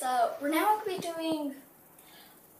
so uh, we're now going to be doing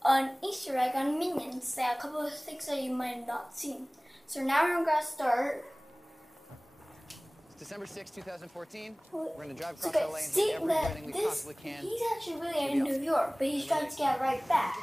an Easter egg on Minions. There are a couple of things that you might have not seen. So now we're going to start. It's December 6, 2014. We're going to drive So across guys, LA and see every that this. He's actually really in New York, but he's trying to get right back.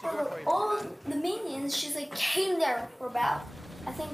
What's But look, for you? all the Minions just like came there for about, I think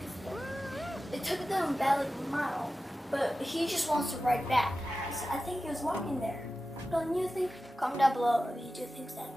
it took them about like a mile, but he just wants to ride back. So I think he was walking there. Don't you think? Comment down below if you do think that.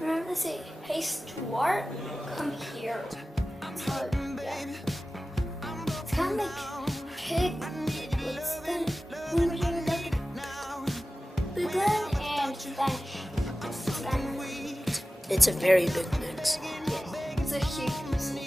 Remember to say, hey Stuart, come here. So, yeah. It's kind of like pig. What's the language of it? Pigland and Spanish. Spanish. It's a very big mix. Yes, it's a huge mistake.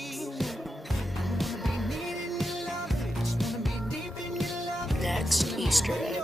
Easter egg.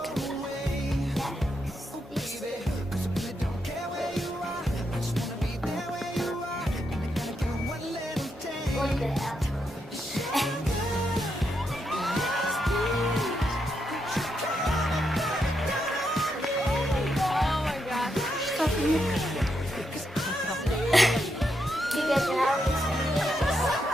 Like the outro.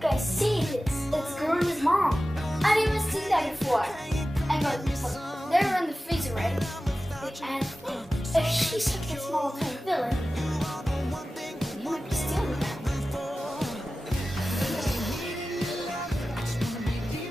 Guys, see this? It's Goril's mom. I didn't even see that before. And guys, look, they're in the freezer, right? And if she's such a small tiny villain, he might be stealing them.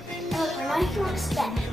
And look, her knife works back.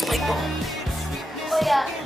Spike ball. Oh yeah.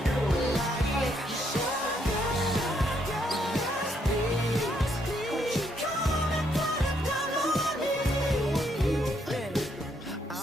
I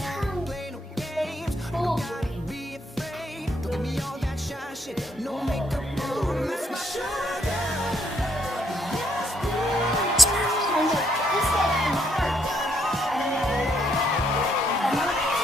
want shit, no makeup on, that's my sugar.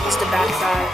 He's the bad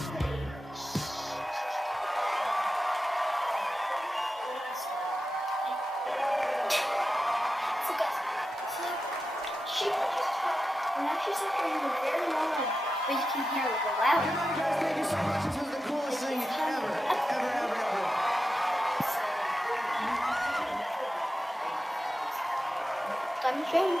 change.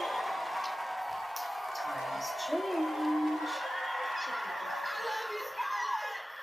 Times change.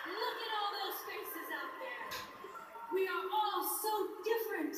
Look at all those faces out there. We are all so different.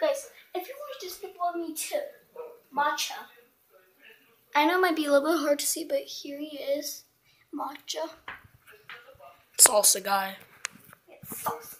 Guys, if you want to just follow me too, Matcha. I know it might be a little bit hard to see, but here he is, Matcha. Salsa guy. It's sauce.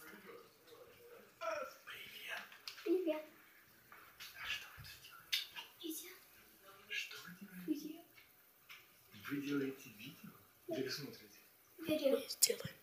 делаете видео или смотрите? Видео. He's dealing.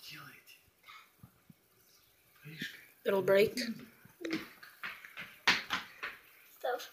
Делаете. Видишь, как Little break. Stuff.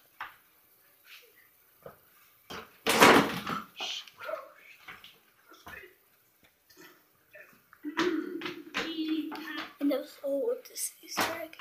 And that was all with this Easter egg.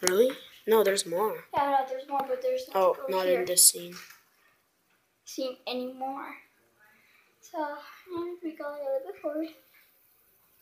Really? No, there's more. Yeah, no, there's more, but there's not Oh, to go not here. in this scene. scene anymore. So, and we got it before.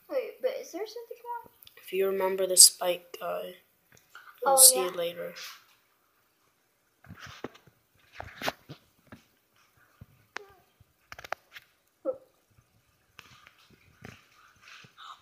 Wait, but is there something more? If you remember the spike guy, you'll Oh, see yeah. it later.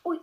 Wait,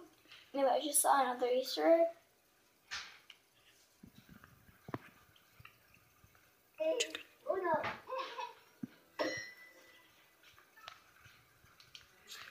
maybe I just saw another Easter egg.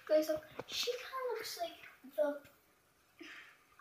Guys, so she kind of looks like the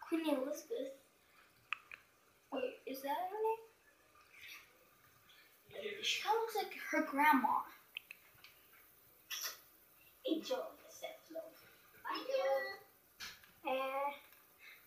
Queen Elizabeth. Wait, is that her name? She kind of looks like her grandma. Enjoy yourself, love. Thank you. And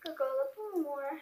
go go looking more.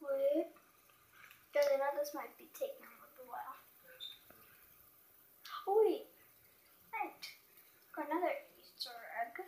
Wait. I know this might be taking a little while. Oh wait. Right. Got another Easter egg.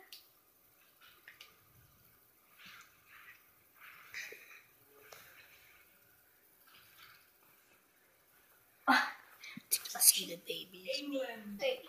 To see the babies. England. Wait. I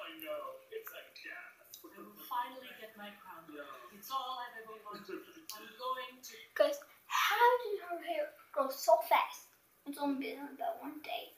will finally get my crown. It's all I've ever wanted. I'm going to. Guys, how did her hair grow so fast? It's only been about one day.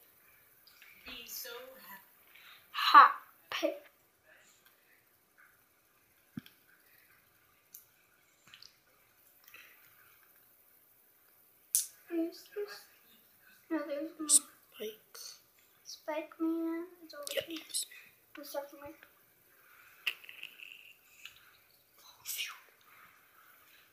be so happy. Happy. Where's this? No, there's no Spike. Spike Man.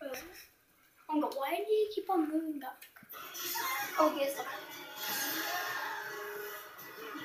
Uh, Oh god, why do you keep on moving? Oh, yes. Okay.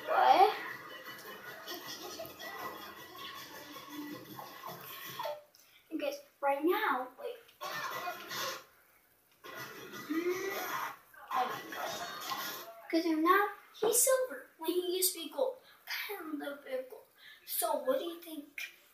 What? Guys, right now, wait. Because now he's silver when he used to be gold. Kind of a little bit of gold. So what do you think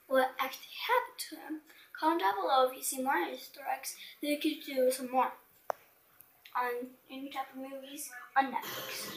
will actually happen to him? Comment down below if you see more Easter eggs. Then you could do some more on any type of movies on Netflix.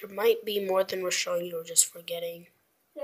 There might be more than we're showing you or just forgetting. Yeah.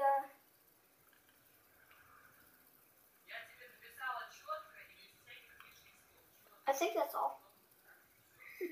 I think that's all.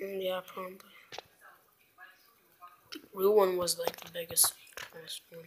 Mm, yeah, probably. The real one was like the biggest one.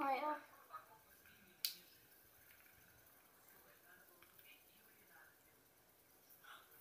Oh yeah.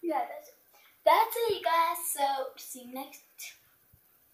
Yeah, that's it. That's it, you guys. So see you next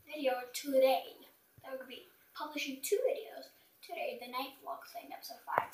video today. That will be publishing two videos today. The night vlog thing, episode five.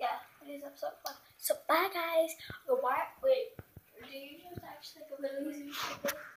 Yeah, it is episode five. So bye, guys. Oh, why? Wait. Do you just actually really easy